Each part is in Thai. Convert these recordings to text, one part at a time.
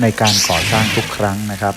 ในการก่อสร้างทุกครั้งนะครับ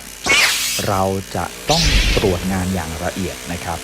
เราจะต้องตรวจงานอย่างละเอียดนะครับ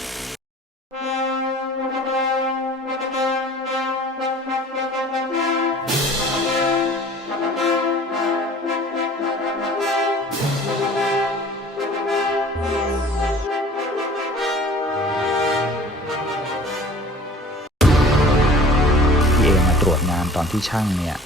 พี่เอมาตรวจงานตอนที่ช่างเนี่ย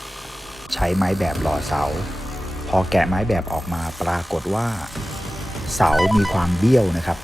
ใช้ไม้แบบหล่อเสา อแกะไม้แบบออกมาปรากฏว่าเสามีความเบี้ยวนะครับ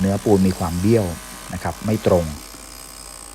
เนื้อปูนมีความเบี้ยวนะครับ ไม่ตรง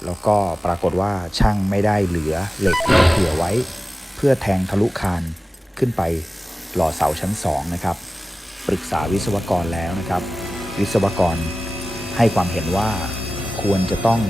แล้วก็ปรากฏว่าช่างไม่ได้เหลือเหล็กที่เผื่อไว้ เพื่อแทงทะลุคานขึ้นไปหล่อเสาชั้นสองนะครับปรึกษาวิศวกรแล้วนะครับ วิศวกรให้ความเห็นว่าควรจะต้อง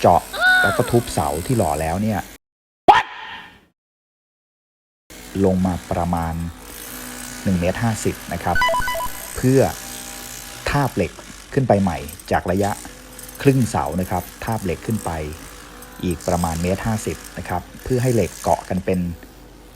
เจาะแล้วก็ทุบเสาที่หล่อแล้วเนี่ย ลงมาประมาณ1เมตร50นะครับ เพื่อทาบเหล็กขึ้นไปใหม่ จากระยะครึ่งเสานะครับทาบเหล็กขึ้นไปอีกประมาณเมตร50นะครับเพื่อให้เหล็กเกาะกันเป็น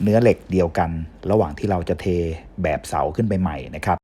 เนื้อเหล็กเดียวกัน ระหว่างที่เราจะเทแบบเสาขึ้นไปใหม่นะครับ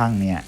ช่างเนี่ย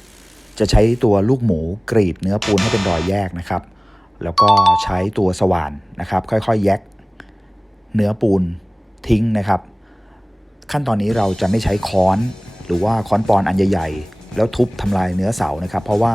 จะใช้ตัวลูกหมูกรีดเนื้อปูนให้เป็นรอยแยกนะครับ แล้วก็ใช้ตัวสว่านนะครับ ค่อยๆ แยกเนื้อปูนทิ้งนะครับ ขั้นตอนนี้เราจะไม่ใช้ค้อนหรือว่าค้อนปอนอันใหญ่ๆ แล้วทุบทำลายเนื้อเสานะครับ เพราะว่า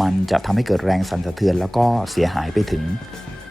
มันจะทำให้เกิดแรงสั่นสะเทือน แล้วก็เสียหายไปถึง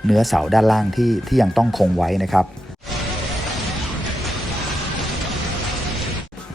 เนื้อเสาด้านล่างที่ที่ยังต้องคงไว้นะครับ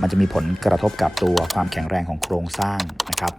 มันจะมีผลกระทบกับตัวความแข็งแรงของโครงสร้างนะครับ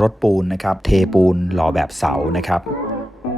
รถปูนนะครับ เทปูนหล่อแบบเสานะครับ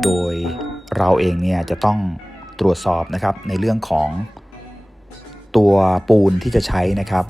โดยเราเองเนี่ยจะต้องตรวจสอบนะครับในเรื่องของตัวปูนที่จะใช้นะครับ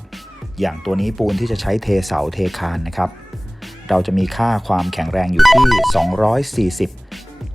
อย่างตัวนี้ปูนที่จะใช้เทเสาเทคานนะครับ เราจะมีค่าความแข็งแรงอยู่ที่ 240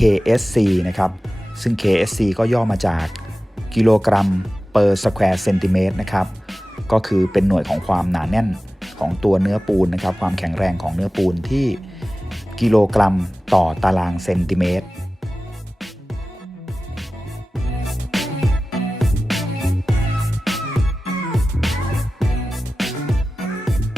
KSC นะครับ ซึ่ง KSC ก็ย่อมาจากกิโลกรัม per square centimeter นะครับ ก็คือเป็นหน่วยของความหนาแน่นของตัวเนื้อปูนนะครับ ความแข็งแรงของเนื้อปูนที่กิโลกรัมต่อตารางเซนติเมตร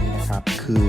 นี่นะครับคือ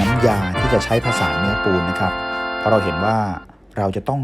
น้ำยาที่จะใช้ผสานเนื้อปูนนะครับ เพราะเราเห็นว่า เราจะต้อง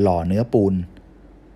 หล่อเนื้อปูน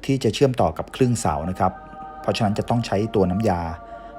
ที่จะเชื่อมต่อกับครึ่งเสานะครับ เพราะฉะนั้นจะต้องใช้ตัวน้ำยา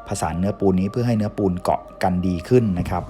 ผสานเนื้อปูนนี้เพื่อให้เนื้อปูนเกาะกันดีขึ้นนะครับ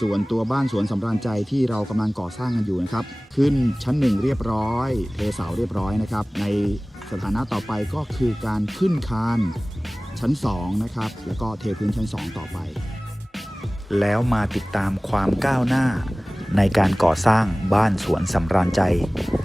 ส่วนตัวบ้านสวนสำราญใจที่เรากำลังก่อสร้างกันอยู่นะครับ ขึ้นชั้นหนึ่งเรียบร้อย เทเสาเรียบร้อยนะครับ ในสถานะต่อไปก็คือการขึ้นคานชั้น2นะครับแล้วก็เทพื้นชั้น 2 ต่อไป แล้วมาติดตามความก้าวหน้า ในการก่อสร้างบ้านสวนสำราญใจ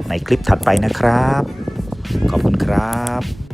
ในคลิปถัดไปนะครับ ขอบคุณครับ